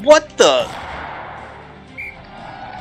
What the?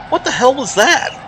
What the hell was that?